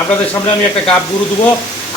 আপনাদের সামনে আমি একটা গাব গরু দেবো।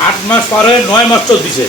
আট মাস পার হয়ে নয় মাস চলতেছে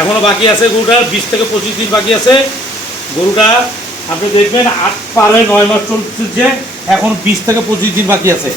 এখনও বাকি আছে গরুটার, বিশ থেকে পঁচিশ দিন বাকি আছে। গরুটা, আপনি দেখবেন, আট পার হয়ে নয় মাস চলতেছে এখন বিশ থেকে পঁচিশ দিন বাকি আছে।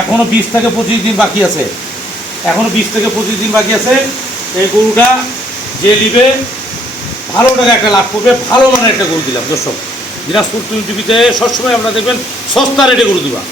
এখনও বিশ থেকে পঁচিশ দিন বাকি আছে। এখনও বিশ থেকে পঁচিশ দিন বাকি আছে। এই গরুটা যে নিবে, ভালো টাকা একটা লাভ করবে, ভালো মানের একটা গরু দিলাম, দর্শক। দিনাজপুর টিভিতে সবসময় আপনারা দেখবেন সস্তা রেটে গরু দিবা।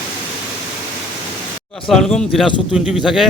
আসসালামু আলাইকুম, দিনাজপুর টুইন টিভি থেকে।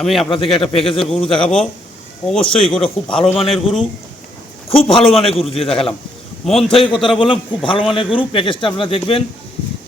আমি আপনাদেরকে একটা প্যাকেজের গরু দেখাবো। অবশ্যই গরুটা খুব ভালো মানের গরু। খুব ভালো মানের গরু দিয়ে দেখালাম। মন থেকে কথাটা বললাম, খুব ভালো মানের গরু। প্যাকেজটা আপনারা দেখবেন,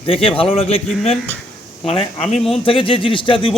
দেখে ভালো লাগলে কিনবেন। মানে আমি মন থেকে যে জিনিসটা দিব,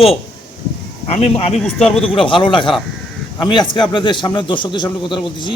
আমি আমি বুঝতে পারব তো ওটা ভালো না খারাপ। আমি আজকে আপনাদের সামনে, দর্শকদের সামনে কথাটা বলতেছি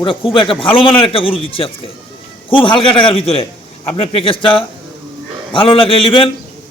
ওটা খুব একটা ভালো মানের একটা গরু দিচ্ছি আজকে। খুব হালকা টাকার ভিতরে। আপনার প্যাকেজটা ভালো লাগলে নেবেন।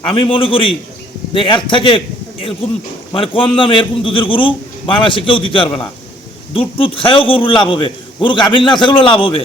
আমি মনে করি যে এর থেকে এরকম মানে কম দামে এরকম দুধের গরু বাংলাদেশে কেউ দিতে পারবে না। দুধ টুধ খায়ও গরুর লাভ হবে। গরু গাভীর না থাকলেও লাভ হবে।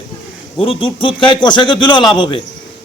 গরু দুধ টুধ খায় কষাকে দিলেও লাভ হবে।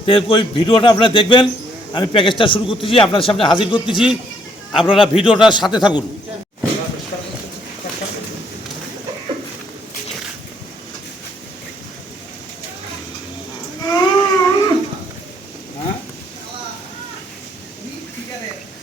তো ওই ভিডিওটা আপনারা দেখবেন। আমি প্যাকেজটা শুরু করতেছি আপনার সামনে হাজির করতেছি। আপনারা ভিডিওটার সাথে থাকুন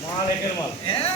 মাল একের মাল হ্যাঁ?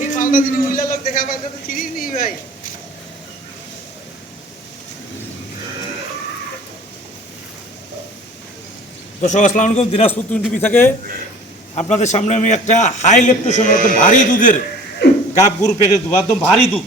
এই মালটা যদি দর্শক, আসসালামু আলাইকুম। দিনাজপুর টুয়েন্টি টিভি থেকে আপনাদের সামনে আমি একটা হাই লেকটেশন একদম ভারী দুধের গাব গরু প্যাকেজ দেবো একদম ভারী দুধ।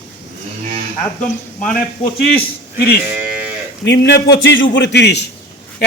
একদম মানে পঁচিশ তিরিশ। নিম্নে পঁচিশ, উপরে তিরিশ।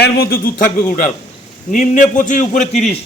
এর মধ্যে দুধ থাকবে গরুটার। নিম্নে পঁচিশ, উপরে তিরিশ।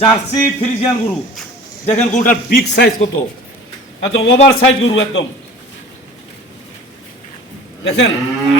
জার্সি ফ্রিজিয়ান গরু। দেখেন গরুটার বিগ সাইজ কত। একদম ওভার সাইজ গরু একদম। দেখছেন?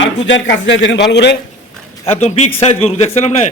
আর একটু কাছে যায় দেখেন ভালো করে। একদম বিগ সাইজ গরু, দেখছেন আপনি?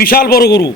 বিশাল বড় গরু।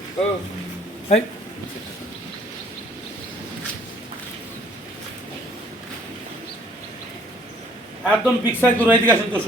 একদম বিগ সাইজ গরু, এইদিকে আসেন তো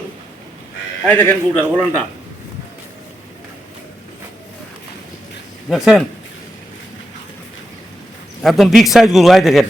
এই দেখেন গরুটা বলনটা দেখছেন? একদম বিগ সাইজ গরু, এই দেখেন।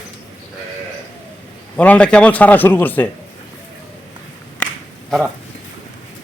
বলনটা কেবল ছাড়া শুরু করছে।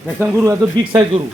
দেখছেন গরু, এত বিগ সাইজ গরু।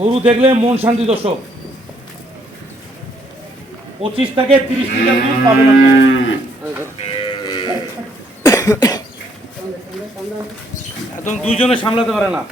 গরু দেখলে মন শান্তি দর্শক। পঁচিশ থেকে তিরিশ লিটার দুধ পাবেন একদম দুইজনে সামলাতে পারে না।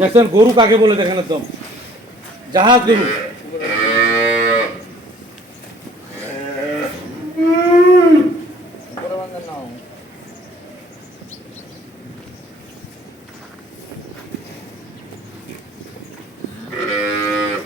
দেখছেন গরু কাকে বলে দেখেন একদম। জাহাজ গরু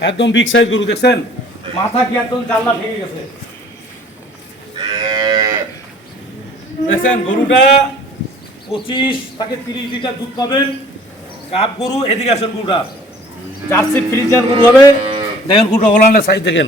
একদম বিগ সাইজ গরু, দেখছেন? মাথা কি একদম জানলা ভেঙে গেছে। দেখছেন, গরুটা পঁচিশ থেকে তিরিশ লিটার দুধ পাবেন। গাব গরু, এদিকে আসেন গরুটা। জার্সি ফ্রিজার গরু হবে। দেখেন গরুটা ওলানের সাইজ দেখেন।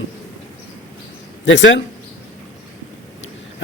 দেখছেন?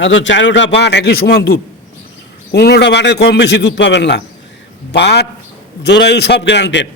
এত চারোটা বাট একই সমান দুধ। কোনোটা বাটে কম বেশি দুধ পাবেন না। বাট জোড়ায়ু সব গ্যারান্টেড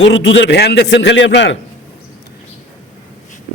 গরুর দুধের ভ্যান দেখছেন খালি আপনার?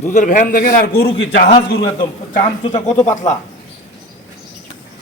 দুধের ভ্যান দেখেন আর গরু কি? জাহাজ গরু একদম। চামচুটা কত পাতলা।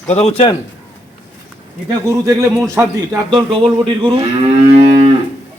কথা বুঝছেন? এটা গরু দেখলে মন শান্তি। এটা একদম ডবল বডির গরু।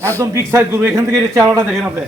একদম বিগ সাইজ গরু। এখান থেকে চেহারাটা দেখেন আপনি।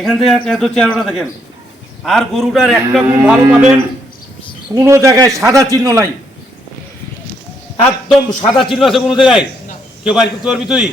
এখান থেকে এত চেহারাটা দেখেন। আর গরুটার একটা গুণ ভালো পাবেন, কোনো জায়গায় সাদা চিহ্ন নাই। একদম সাদা চিহ্ন আছে কোনো জায়গায়। কেউ বাইর করতে পারবি তুই?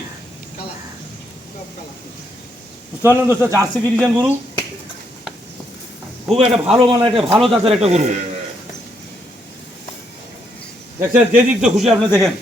বুঝতে পারলেন দোস্ত? জার্সি ফিরিজান গরু। খুব একটা ভালো মানে একটা, ভালো জাতের একটা গরু। দেখছেন? যে দিক দিয়ে খুশি আপনি দেখেন।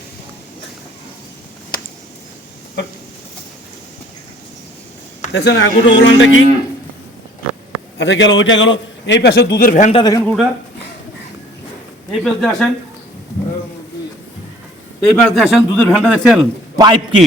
দেখছেন আগুটা ওলানটা কি? আচ্ছা গেল, ওইটা গেল। এই পাশে দুধের ভ্যানটা দেখেন গরুটার এই পাশ দিয়ে আসেন। এই পাশ দিয়ে আসেন, দুধের ভ্যানটা দেখছেন? পাইপ কি?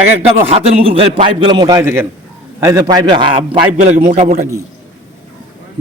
এক একটা হাতের মতন খালি পাইপগুলো মোটাই দেখেন। এই যে পাইপে পাইপগুলো কি মোটা মোটা কি?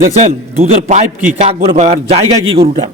দেখছেন, দুধের পাইপ কি, কাক করে আর জায়গা কি গরুটার?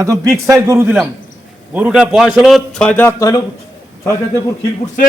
একদম বিগ সাইজ গরু দিলাম। গরুটা বয়স হলো ছয় দাঁত হলো ছয় জাতের গরু খিল ফুটছে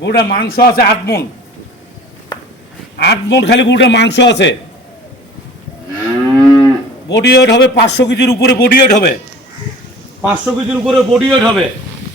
গরুটা মাংস আছে আট মন আট মন খালি গরুটা মাংস আছে। বডি ওয়েট হবে পাঁচশো কেজির উপরে বডি ওয়েট হবে। পাঁচশো কেজির উপরে বডি ওয়েট হবে।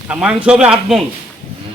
আর মাংস হবে আট মন।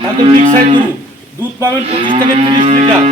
একদম গরু। দুধ পাবেন পঁচিশ থেকে তিরিশ লিটার।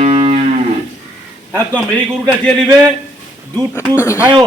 একদম এই গরুটা যে নিবে, দুধ টুধ খায়ও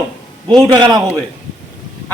বহু টাকা লাভ হবে।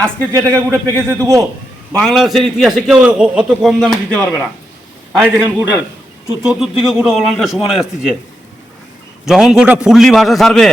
আজকে যে টাকা গুটা প্যাকেজে দেবো, বাংলাদেশের ইতিহাসে কেউ অত কম দামে দিতে পারবে না। আই দেখেন গুটার চতুর্দিকে গুটা ওলানটা সমান আসতেছে। যখন গোটা ফুললি ভাষা ছাড়বে,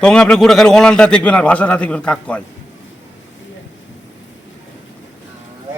তখন আপনি গোটা খালি ওলানটা দেখবেন আর ভাষাটা দেখবেন কাক কয়।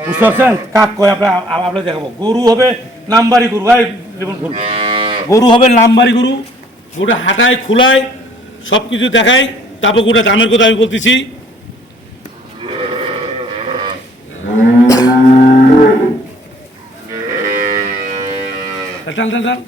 বুঝতে পারছেন? কাক কয়, আপনার আপনার দেখাবো। গরু হবে নাম্বারি গরু। ভাই ফুল গরু হবে নাম্বারি গরু, গোটা হাঁটায়, খুলায় সব কিছু দেখায়, তারপর গোটা দামের কথা আমি বলতেছি। টান টান টান।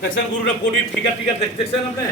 দেখছেন গরুটা টিকা টিকা দেখ- দেখছেন আপনি?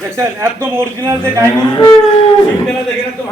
দেখছেন, একদম অরিজিনাল যে গাই গরু সিংটা দেখেন একদম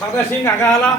সাদা সিং, আগাহালা।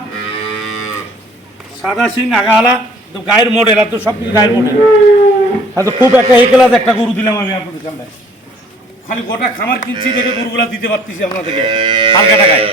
সাদা সিং, আগাহালা তো গায়ের মডেল আর তো সব কিছু গায়ের মডেল আর তো খুব একটা একেলাস একটা গরু দিলাম আমি আপনাদের সামনে। খালি গোটা খামার কিনছি দেখে গরুগুলা দিতে পারতেছি আপনাদেরকে হালকা টাকায়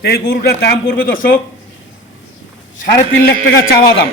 তো এই গরুটার দাম পড়বে দর্শক সাড়ে তিন লাখ টাকা চাওয়া দাম।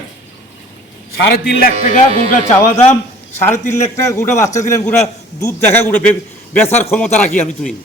সাড়ে তিন লাখ টাকা গরুটার চাওয়া দাম, সাড়ে তিন লাখ টাকা গরুটা বাচ্চা দিলাম গরুটা দুধ দেখা গরু বে- বেচার ক্ষমতা রাখি আমি তুই।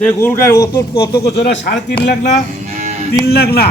এই গরুটার অত কত কোচরা সাড়ে তিন লাখ না, তিন লাখ না,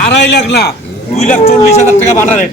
আড়াই লাখ না, দুই লাখ চল্লিশ হাজার টাকা বাটা রেট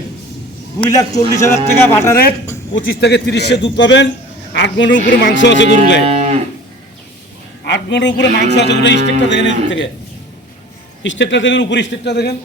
দুই লাখ চল্লিশ হাজার টাকা বাটা রেট পঁচিশ থেকে তিরিশে দুধ পাবেন। আট মনের উপরে মাংস আছে গরু গায়ে। আট মনের উপরে মাংস আছে গরু স্টেকটা দেখেন এই থেকে। স্টেকটা দেখেন, উপরে স্টেকটা দেখেন।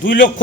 দুই লক্ষ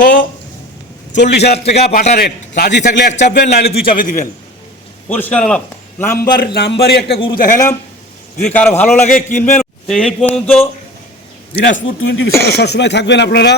চল্লিশ হাজার টাকা পাটা রেট রাজি থাকলে এক চাপবেন নাহলে দুই চাপে দিবেন। পরিষ্কার আলাপ। নাম্বার, নাম্বারই একটা গরু দেখালাম। যদি কারও ভালো লাগে কিনবেন এই পর্যন্ত দিনাজপুর টোয়েন্টি সবসময় থাকবেন আপনারা।